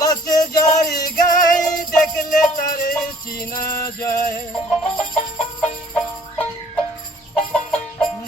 বাসে যাই গাই দেখলে তারে চিনা যায়।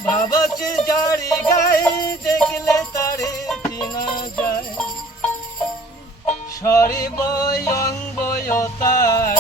ভাবছে জারি গাই দেখলে তারে চিনা যায়। সরি বয়ঙ্গয় তার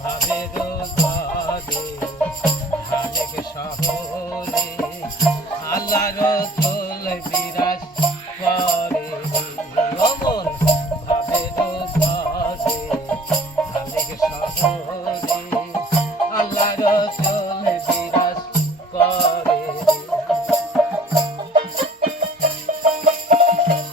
ভাবে ভাবের ঘরে সহজ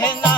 dejen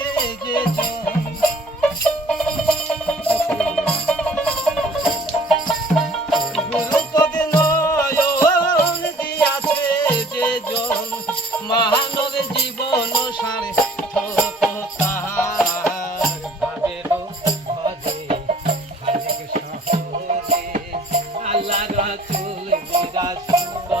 大家听歌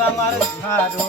আমার ছাড়ো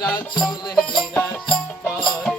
লাগা চুলের বিরাজ করে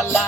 আল্লাহ